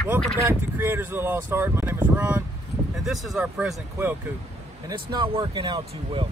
Welcome back to Creators of the Lost Art. My name is Ron, and this is our present quail coop, and it's not working out too well.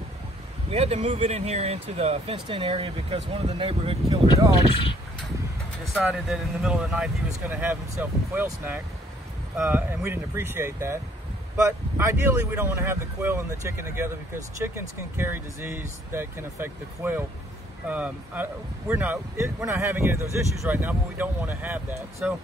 We had to move it in here into the fenced-in area because one of the neighborhood killer dogs decided that in the middle of the night he was going to have himself a quail snack, uh, and we didn't appreciate that. But ideally, we don't want to have the quail and the chicken together because chickens can carry disease that can affect the quail. Um, I, we're not it, we're not having any of those issues right now, but we don't want to have that. So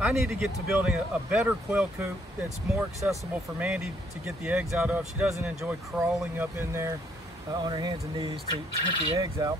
I need to get to building a, a, better quail coop that's more accessible for Mandy to get the eggs out of. She doesn't enjoy crawling up in there uh, on her hands and knees to, to get the eggs out.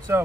So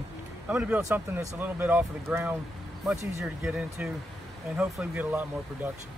I'm going to build something that's a little bit off of the ground, much easier to get into, and hopefully we get a lot more production.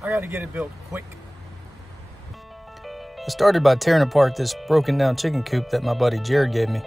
I got to get it built quick. I started by tearing apart this broken down chicken coop that my buddy Jared gave me.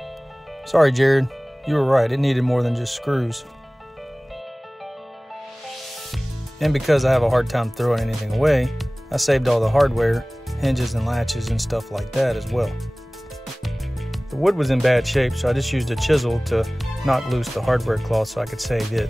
Sorry, Jared, you were right. It needed more than just screws. And because I have a hard time throwing anything away, I saved all the hardware, hinges and latches and stuff like that as well. The wood was in bad shape, so I just used a chisel to knock loose the hardware cloth so I could save it.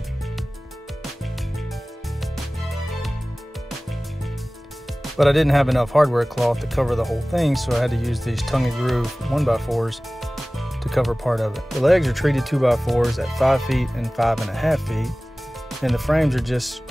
But I didn't have enough hardware cloth to cover the whole thing, so I had to use these tongue and groove 1x4s to cover part of it. The legs are treated 2x4s at 5 feet and 5.5 feet, and the frames are just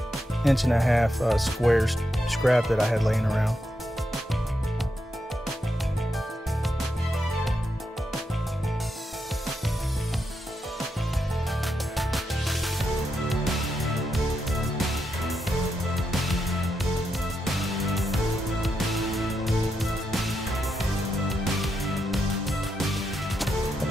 inch and a half uh, square scrap that I had laying around.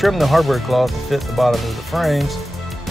trim the hardware cloth to fit the bottom of the frames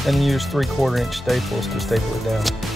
and use 3 quarter inch staples to staple it down.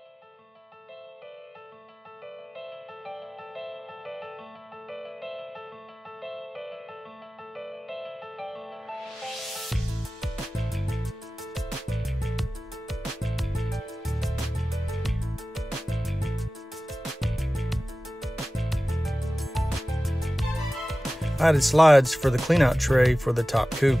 Added slides for the cleanout tray for the top coop.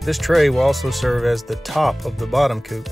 This tray will also serve as the top of the bottom coop.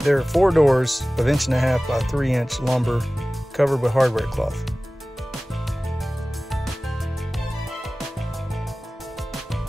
There are four doors of inch and a half by three inch lumber covered with hardware cloth.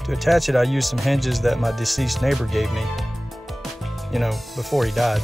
To attach it, I used some hinges that my deceased neighbor gave me, you know, before he died.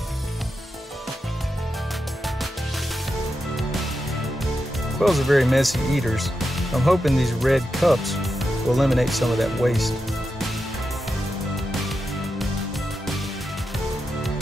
Quails are very messy eaters. I'm hoping these red cups will eliminate some of that waste.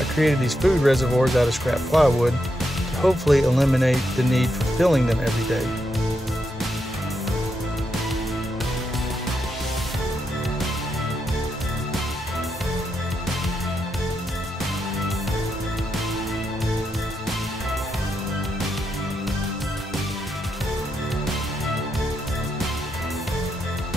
I created these food reservoirs out of scrap plywood to hopefully eliminate the need for filling them every day.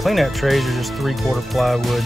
Cleanout trays are just three quarter plywood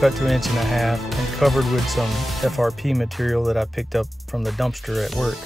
cut to an inch and a half and covered with some FRP material that I picked up from the dumpster at work.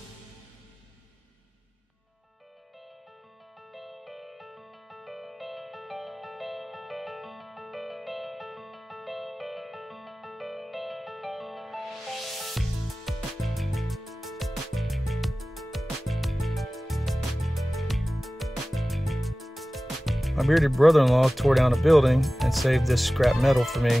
My bearded brother-in-law tore down a building and saved this scrap metal for me,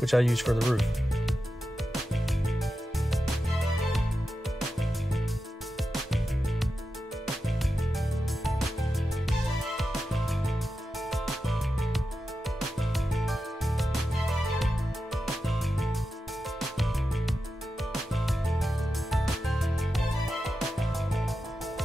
which I use for the roof.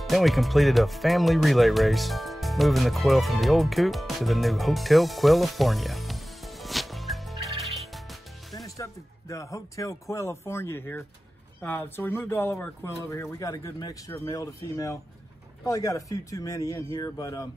Then we completed a family relay race moving the quail from the old coop to the new Hotel Quailifornia. Finished up the, the Hotel Quailifornia here. Uh, so we moved all of our quail over here. We got a good mixture of male to female. Probably got a few too many in here, but um,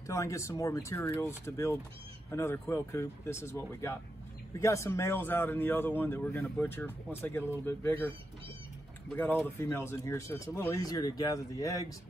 until I can get some more materials to build another quail coop, this is what we got. We got some males out in the other one that we're gonna butcher once they get a little bit bigger. We got all the females in here, so it's a little easier to gather the eggs,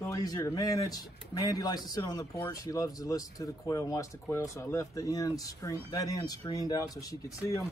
a little easier to manage. Mandy likes to sit on the porch. She loves to listen to the quail and watch the quail, so I left the end screen, that end screened out so she could see them.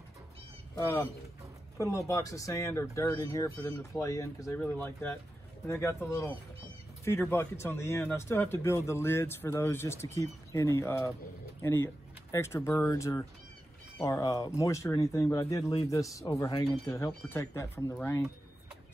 Um, put a little box of sand or dirt in here for them to play in because they really like that. And they got the little feeder buckets on the end. I still have to build the lids for those just to keep any uh, any extra birds or or uh, moisture or anything, but I did leave this overhanging to help protect that from the rain.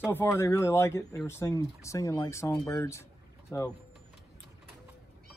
So far, they really like it. They were singing, singing like songbirds. So,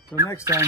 so next time,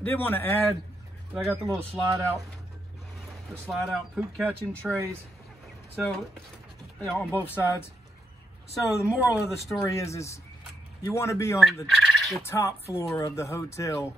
I did want to add, that I got the little slide out, the slide out poop catching trays. So, you know, on both sides. So the moral of the story is, is you want to be on the, the top floor of the hotel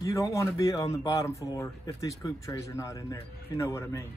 you don't want to be on the bottom floor if these poop trays are not in there. You know what I mean.